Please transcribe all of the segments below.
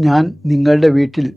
ഞാൻ നിങ്ങളുടെ വീട്ടിൽ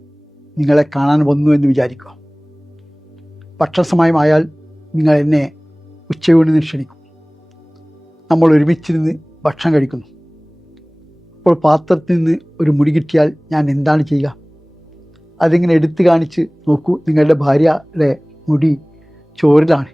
നിങ്ങളെ കാണാൻ വന്നു എന്ന് വിചാരിക്കുക. ഭക്ഷണസമയമായാൽ നിങ്ങൾ എന്നെ ഉച്ചയൂണിന് ക്ഷണിക്കും. നമ്മൾ ഒരുമിച്ചിരുന്ന് ഭക്ഷണം കഴിക്കുന്നു. അപ്പോൾ പാത്രത്തിൽ നിന്ന് ഒരു മുടി കിട്ടിയാൽ ഞാൻ എന്താണ് ചെയ്യുക? അതിങ്ങനെ എടുത്തു കാണിച്ച് നോക്കൂ നിങ്ങളുടെ ഭാര്യയുടെ മുടി ചോറിലാണ്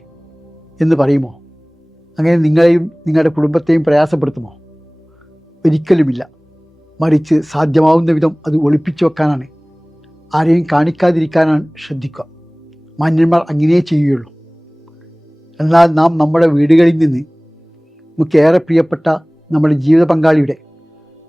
എന്ന് പറയുമോ? അങ്ങനെ നിങ്ങളെയും നിങ്ങളുടെ കുടുംബത്തെയും പ്രയാസപ്പെടുത്തുമോ? ഒരിക്കലുമില്ല. മറിച്ച് സാധ്യമാവുന്ന വിധം അത് ഒളിപ്പിച്ചു വെക്കാനാണ്. ആരെയും കാണിക്കാതിരിക്കാനാണ് ശ്രദ്ധിക്കുക. മാന്യന്മാർ അങ്ങനെ ചെയ്യുകയുള്ളൂ. എന്നാൽ നാം നമ്മുടെ വീടുകളിൽ നിന്ന് നമുക്കേറെ പ്രിയപ്പെട്ട നമ്മുടെ ജീവിത പങ്കാളിയുടെ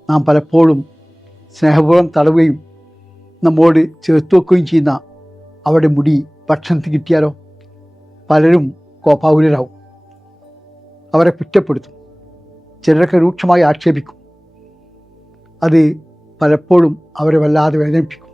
നാം പലപ്പോഴും സ്നേഹപൂർവം തടവുകയും നമ്മോട് ചേർത്ത് വെക്കുകയും ചെയ്യുന്ന അവിടെ മുടി ഭക്ഷണത്തിൽ കിട്ടിയാലോ? പലരും കോപാകുലരാവും. അവരെ കുറ്റപ്പെടുത്തും. ചിലരൊക്കെ രൂക്ഷമായി ആക്ഷേപിക്കും. അത് പലപ്പോഴും അവരെ വല്ലാതെ വേദനിപ്പിക്കും.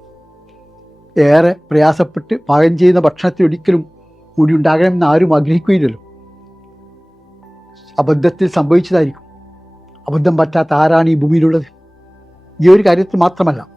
ഏറെ പ്രയാസപ്പെട്ട് പാകം ചെയ്യുന്ന ഭക്ഷണത്തിൽ ഒരിക്കലും മുടി ഉണ്ടാകണമെന്ന് ആരും ആഗ്രഹിക്കുകയില്ലല്ലോ. അബദ്ധത്തിൽ സംഭവിച്ചതായിരിക്കും. അബദ്ധം പറ്റാത്ത ആരാണ് ഈ ഭൂമിയിലുള്ളത്? ഈ ഒരു കാര്യത്തിൽ മാത്രമല്ല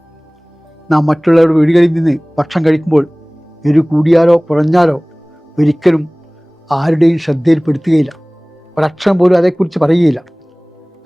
നാം മറ്റുള്ളവരുടെ വീടുകളിൽ നിന്ന് ഭക്ഷണം കഴിക്കുമ്പോൾ ഒരു കൂടിയാലോ കുറഞ്ഞാലോ ഒരിക്കലും ആരുടെയും ശ്രദ്ധയിൽപ്പെടുത്തുകയില്ല. ഒരക്ഷരം പോലും അതേക്കുറിച്ച് പറയുകയില്ല.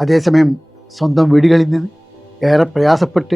അതേസമയം സ്വന്തം വീടുകളിൽ നിന്ന് ഏറെ പ്രയാസപ്പെട്ട്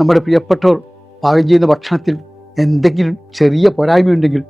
നമ്മുടെ പ്രിയപ്പെട്ടവർ പാകം ചെയ്യുന്ന ഭക്ഷണത്തിൽ എന്തെങ്കിലും ചെറിയ പോരായ്മയുണ്ടെങ്കിൽ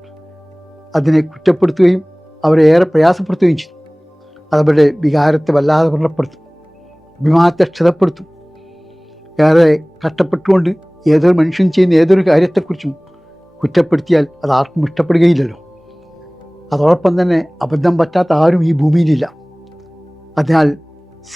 അതിനെ കുറ്റപ്പെടുത്തുകയും അവരെ ഏറെ പ്രയാസപ്പെടുത്തുകയും ചെയ്യും. അതവരുടെ വികാരത്തെ വല്ലാതെ വ്രണപ്പെടുത്തും അഭിമാനത്തെ ക്ഷതപ്പെടുത്തും. ഏറെ കഷ്ടപ്പെട്ടുകൊണ്ട് ഏതൊരു മനുഷ്യൻ ചെയ്യുന്ന ഏതൊരു കാര്യത്തെക്കുറിച്ചും കുറ്റപ്പെടുത്തിയാൽ അത് ആർക്കും ഇഷ്ടപ്പെടുകയില്ലല്ലോ. അതോടൊപ്പം തന്നെ അബദ്ധം പറ്റാത്ത ആരും ഈ ഭൂമിയിലില്ല. അതിനാൽ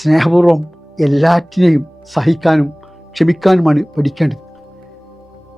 സ്നേഹപൂർവം എല്ലാറ്റിനെയും സഹിക്കാനും ക്ഷമിക്കാനുമാണ് പഠിക്കേണ്ടത്.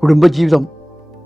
കുടുംബജീവിതം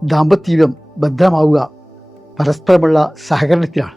ദാമ്പത്യജീവിതം ഭദ്രമാവുക പരസ്പരമുള്ള സഹകരണത്തിലാണ്.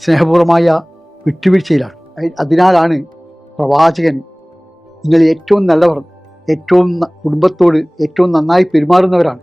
സ്നേഹപൂർവമായ വിട്ടുവീഴ്ചയിലാണ്. അതിനാലാണ് പ്രവാചകൻ നിങ്ങൾ ഏറ്റവും നല്ലവർ ഏറ്റവും കുടുംബത്തോട് ഏറ്റവും നന്നായി പെരുമാറുന്നവരാണ്.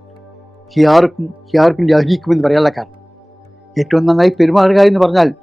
ഹിയാർക്കും ഹിയാർക്കും ലഹിക്കുമെന്ന് പറയാനുള്ള കാരണം. ഏറ്റവും നന്നായി പെരുമാറുക എന്ന് പറഞ്ഞാൽ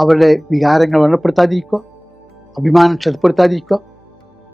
അവരുടെ വികാരങ്ങൾ വ്രണപ്പെടുത്താതിരിക്കുക അഭിമാനം ക്ഷതപ്പെടുത്താതിരിക്കുക.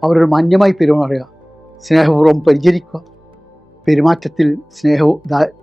അവരോട് മാന്യമായി പെരുമാറുക. സ്നേഹപൂർവം പരിചരിക്കുക. പെരുമാറ്റത്തിൽ സ്നേഹവും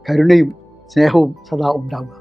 കരുണയും സ്നേഹവും സദാ ഉണ്ടാവുക.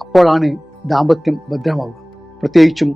അപ്പോഴാണ് ദാമ്പത്യം ഭദ്രമാവുക. പ്രത്യേകിച്ചും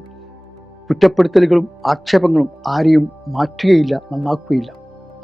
കുറ്റപ്പെടുത്തലുകളും ആക്ഷേപങ്ങളും ആരെയും മാറ്റുകയില്ല നന്നാക്കുകയില്ല.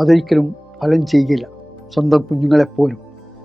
അതൊരിക്കലും ഫലം ചെയ്യുകയില്ല. സ്വന്തം കുഞ്ഞുങ്ങളെപ്പോലും.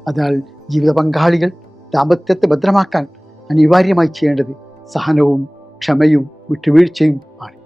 അതിനാൽ ജീവിത പങ്കാളികൾ ദാമ്പത്യത്തെ ഭദ്രമാക്കാൻ അനിവാര്യമായി ചെയ്യേണ്ടത് സഹനവും ക്ഷമയും വിട്ടുവീഴ്ചയും ആണ്.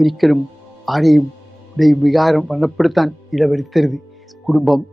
ഒരിക്കലും ആരെയും ഇടയും വികാരം വ്രണപ്പെടുത്താൻ ഇടവരുത്തരുത്. കുടുംബം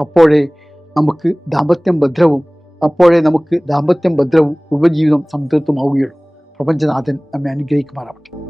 അപ്പോഴേ നമുക്ക് ദാമ്പത്യം ഭദ്രവും അപ്പോഴേ നമുക്ക് ദാമ്പത്യം ഭദ്രവും കുടുംബജീവിതം സംതൃപ്തമാവുകയുള്ളൂ പ്രപഞ്ചനാഥൻ നമ്മെ അനുഗ്രഹിക്കുമാറാവട്ടെ.